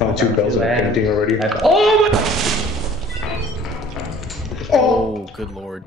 Found two bells in a painting already. Oh my! Oh, oh. good lord.